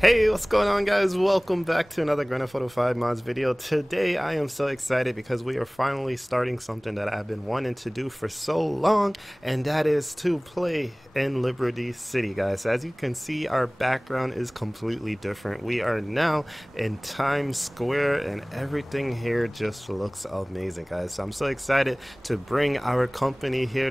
Hey, what's going on guys? Welcome back to another Auto 5 mods video. Today I am so excited because we are finally starting something that I've been wanting to do for so long and that is to play in Liberty City guys. As you can see our background is completely different. We are now in Times Square and everything here just looks amazing guys. So I'm so excited to bring our company here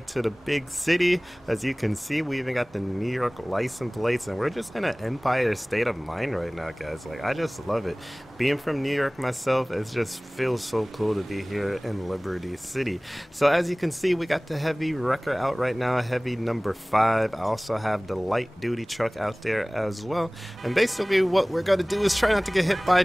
to the big city. As you can see we even got the New York license plates and we're just in an Empire State of mind right now, guys. Like, I just love it. Being from New York myself, it just feels so cool to be here in Liberty City. So as you can see, we got the heavy wrecker out right now, heavy number five. I also have the light duty truck out there as well. And basically what we're gonna do is try not to get hit by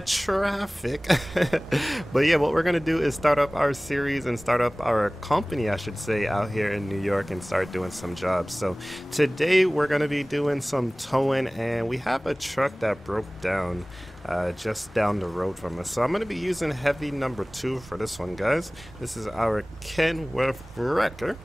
traffic. but yeah, what we're gonna do is start up our series and start up our company, I should say, out here in New York and start doing some jobs. So today we're gonna be doing some towing and we have a truck that broke down uh, just down the road from us. So I'm going to be using heavy number two for this one, guys. This is our Kenworth Wrecker,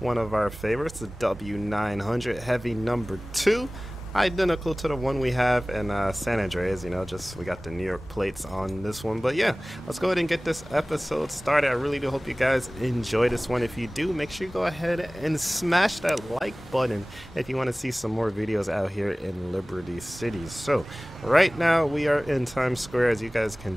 one of our favorites, the W900 heavy number two identical to the one we have in uh, San Andreas, you know, just we got the New York plates on this one. But yeah, let's go ahead and get this episode started. I really do hope you guys enjoy this one. If you do, make sure you go ahead and smash that like button if you want to see some more videos out here in Liberty City. So right now we are in Times Square. As you guys can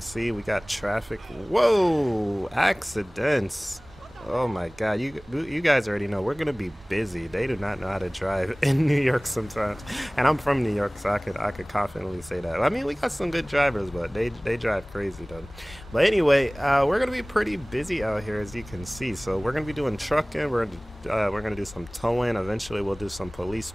see, we got traffic. Whoa, accidents. Oh my god, you you guys already know we're gonna be busy. They do not know how to drive in New York sometimes, and I'm from New York, so I could I could confidently say that. I mean, we got some good drivers, but they they drive crazy though. But anyway, uh, we're gonna be pretty busy out here, as you can see. So we're gonna be doing trucking. We're uh, we're gonna do some towing. Eventually, we'll do some police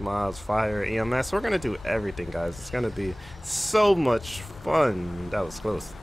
miles, fire, EMS. We're gonna do everything, guys. It's gonna be so much fun. That was close.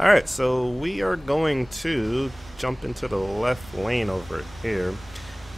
Alright, so we are going to jump into the left lane over here.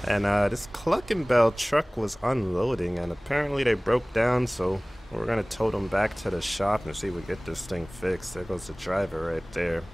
And uh, this Cluckin' Bell truck was unloading and apparently they broke down so we're going to tow them back to the shop and see if we get this thing fixed. There goes the driver right there.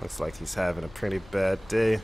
Looks like he's having a pretty bad day.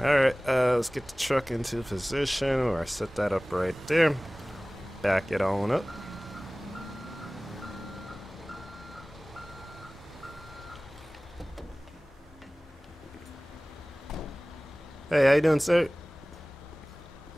Alright, uh, let's get the truck into position or I set that up right there. Back it on up. Hey, how you doing, sir?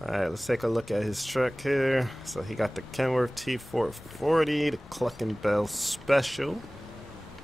Alright, let's take a look at his truck here. So he got the Kenworth T440, the Cluckin' Bell Special.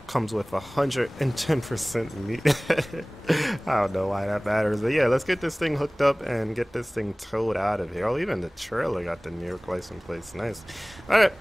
Comes with 110% meat. I don't know why that matters. But yeah, let's get this thing hooked up and get this thing towed out of here. Oh, even the trailer got the New York license plates. Nice. Alright,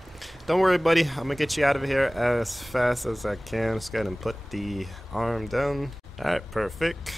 don't worry, buddy. I'm to get you out of here as fast as I can. Let's go ahead and put the arm down. Alright, perfect.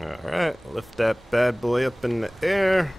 Alright, lift that bad boy up in the air.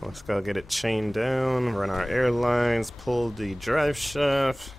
Let's go get it chained down, run our airlines, pull the drive shaft,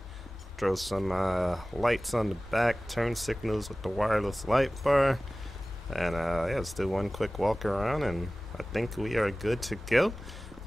throw some uh, lights on the back, turn signals with the wireless light bar. And uh, yeah, let's do one quick walk around and I think we are good to go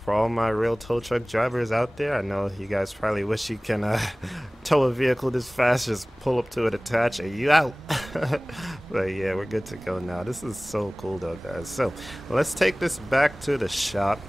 for all my real tow truck drivers out there, I know you guys probably wish you can uh, tow a vehicle this fast, just pull up to it, attach, and you out. but yeah, we're good to go now. This is so cool though, guys. So let's take this back to the shop.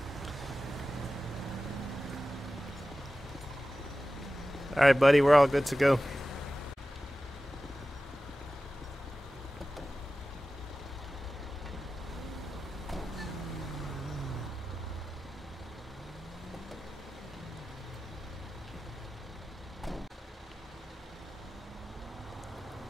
All right, buddy, we're all good to go.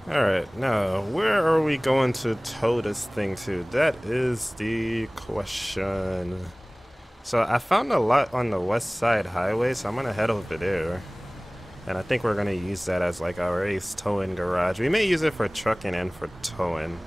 Alright, now, where are we going to tow this thing to? That is the question. So, I found a lot on the west side highway, so I'm to head over there. And I think we're to use that as like our ace towing garage. We may use it for trucking and for towing.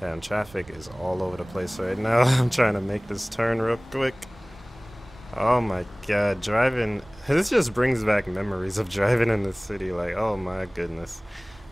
Damn, traffic is all over the place right now. I'm trying to make this turn real quick. Oh my god, driving... This just brings back memories of driving in the city. Like, oh my goodness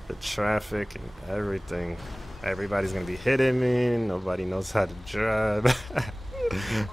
the traffic and everything. Everybody's gonna be hitting me. Nobody knows how to drive.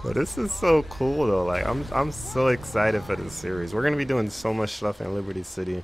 but this is so cool though. Like I'm I'm so excited for this series. We're gonna be doing so much stuff in Liberty City.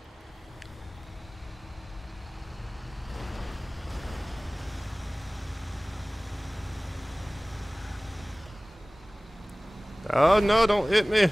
Oh no, don't hit me.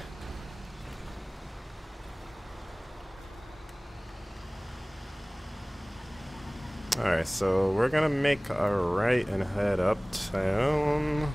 Alright, so we're gonna make a right and head uptown.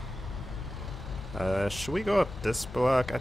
Uh, should we go up this block? I,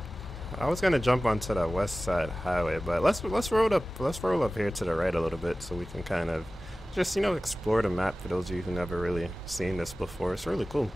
I was gonna jump onto the west side highway, but let's let's roll up let's roll up here to the right a little bit so we can kind of just you know explore the map for those of you who've never really seen this before. It's really cool.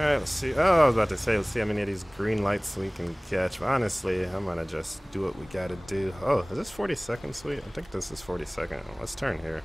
Alright, let's see. Oh, I was about to say, let's see how many of these green lights we can catch. But honestly, I'm gonna just do what we gotta do. Oh, is this 42nd Street? I think this is 42nd. Let's turn here.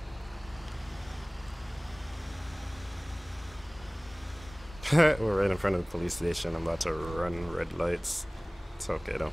We're right in front of the police station. I'm about to run red lights. It's okay though.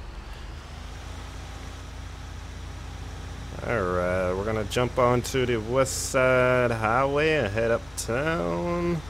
Alright, we're gonna jump onto the west side highway and head uptown.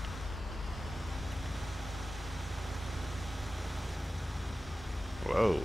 Whoa.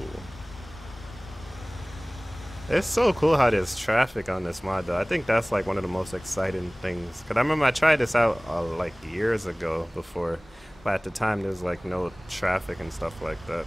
It's so cool how there's traffic on this mod though. I think that's like one of the most exciting things. Cause I remember I tried this out uh, like years ago before, but at the time there was like no traffic and stuff like that.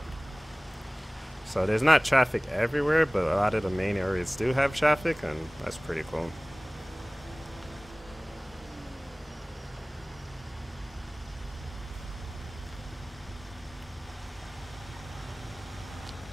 So there's not traffic everywhere, but a lot of the main areas do have traffic and that's pretty cool.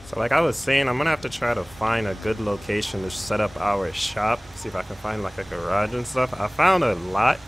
So like I was saying, I'm gonna have to try to find a good location to set up our shop. See if I can find like a garage and stuff. I found a lot.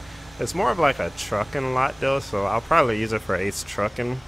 It's more of like a trucking lot though, so I'll probably use it for Ace Trucking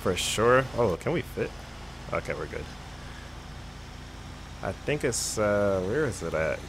for sure. Oh, can we fit? Okay, we're good. I think it's, uh, where is it at?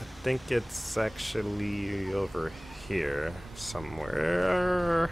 I think it's actually over here somewhere.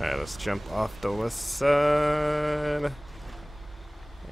Alright, let's jump off the west side.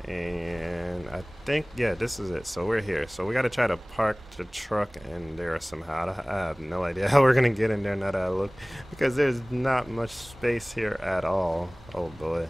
And I think, yeah, this is it. So we're here. So we got to try to park the truck in there somehow. I have no idea how we're to get in there now that I look. Because there's not much space here at all. Oh boy.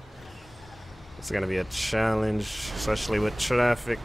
It's to be a challenge, especially with traffic.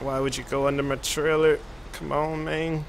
Why would you go under my trailer? Come on, man.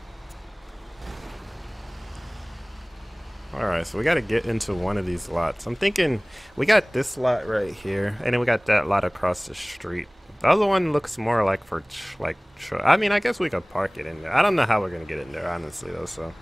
Alright, so we got to get into one of these lots. I'm thinking we got this lot right here, and then we got that lot across the street. The other one looks more like for, like, I mean, I guess we could park it in there. I don't know how we're going to get in there, honestly, though, so.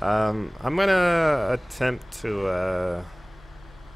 Um, I'm going to attempt to, uh,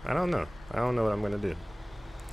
I don't know. I don't know what I'm going to do.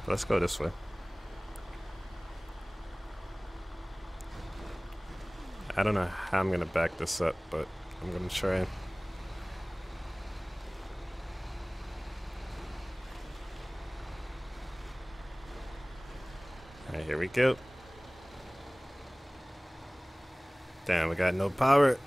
Let's go this way. I don't know how I'm going to back this up, but I'm going to try here we go. Damn, we got no power.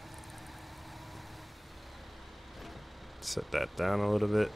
Set that down a little bit.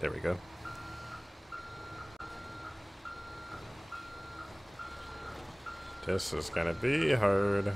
There we go. This is gonna be hard.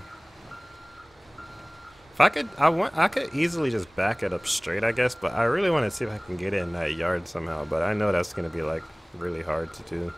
If I could, I want, I could easily just back it up straight, I guess, but I really want to see if I can get it in that yard somehow, but I know that's gonna be like really hard to do.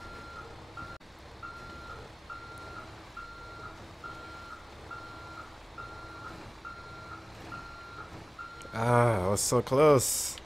Ah, I was so close.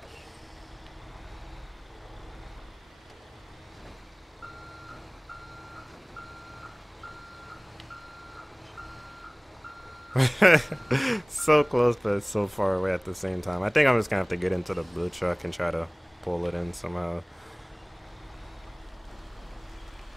so close, but so far away at the same time. I think I'm just gonna have to get into the blue truck and try to pull it in somehow.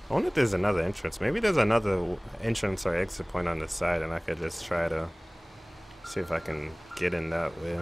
I wonder if there's another entrance. Maybe there's another entrance or exit point on the side, and I could just try to see if I can get in that way.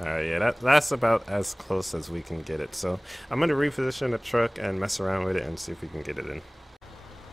Alright, yeah, that, that's about as close as we can get it. So I'm going to reposition the truck and mess around with it and see if we can get it in.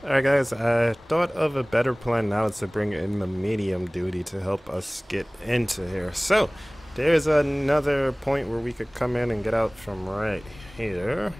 Alright guys, I thought of a better plan now is to bring in the medium duty to help us get into here. So, there's another point where we could come in and get out from right here.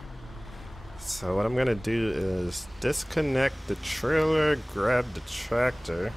So what I'm going to do is disconnect the trailer, grab the tractor,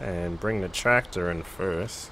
and bring the tractor in first.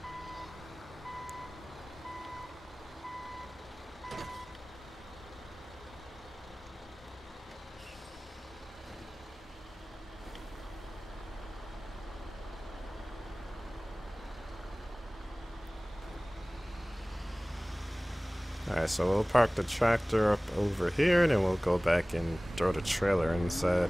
Alright, so we'll park the tractor up over here and then we'll go back and throw the trailer inside.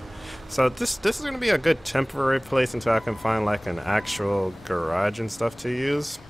So this this is going to be a good temporary place until I can find like an actual garage and stuff to use.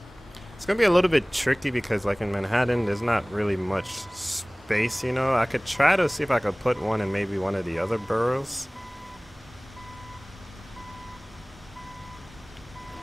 It's going to be a little bit tricky because like in Manhattan there's not really much space, you know. I could try to see if I could put one in maybe one of the other boroughs.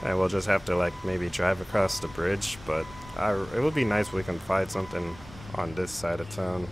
And we'll just have to like maybe drive across the bridge, but I, it would be nice if we can find something on this side of town.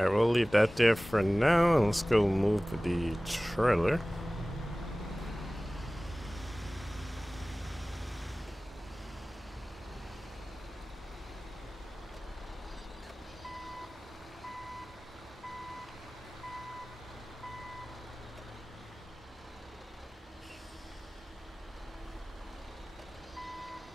Alright, we'll leave that there for now, and let's go move the trailer.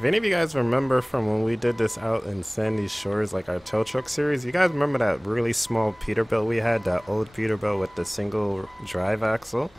If any of you guys remember from when we did this out in Sandy Shores, like our tow truck series, you guys remember that really small Peterbilt we had, that old Peterbilt with the single drive axle?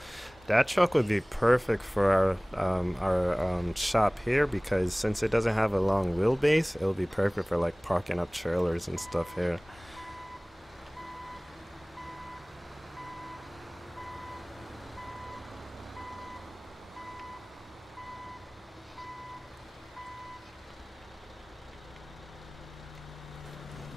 That truck would be perfect for our, um, our um, shop here because since it doesn't have a long wheelbase, it'll be perfect for like parking up trailers and stuff here.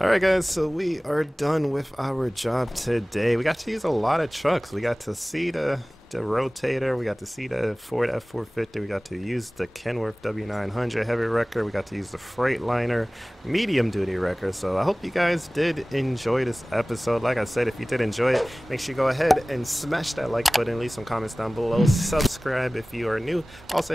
Alright guys, so we are done with our job today. We got to use a lot of trucks. We got to see the the rotator. We got to see the Ford F450. We got to use the Kenworth W900 heavy wrecker. We got to use the Freightliner medium duty wrecker. So I hope you guys did enjoy this episode. Like I said, if you did enjoy it, make sure you go ahead and smash that like button. Leave some comments down below. Subscribe if you are new. Also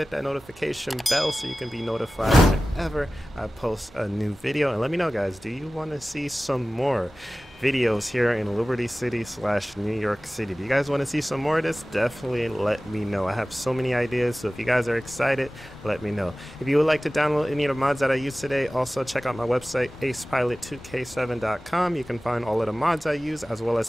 hit that notification bell so you can be notified whenever I post a new video. And let me know guys, do you want to see some more videos here in Liberty City slash New York City. If you guys want to see some more of this, definitely let me know. I have so many ideas, so if you guys are excited, let me know. If you would like to download any of the mods that I use today, also check out my website, acepilot2k7.com. You can find all of the mods I use, as well as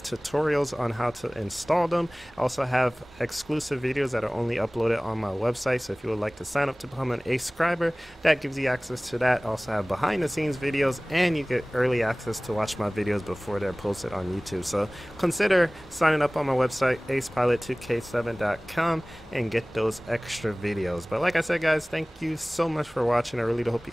tutorials on how to install them. I also have exclusive videos that are only uploaded on my website, so if you would like to sign up to become an ACE subscriber, that gives you access to that. I also have behind the scenes videos, and you get early access to watch my videos before they're posted on YouTube. So consider signing up on my website, acepilot2k7.com, and get those extra videos. But like I said, guys, thank you so much for watching. I really do hope you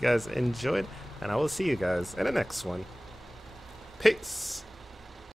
guys enjoyed, and I will see you guys in the next one. Peace.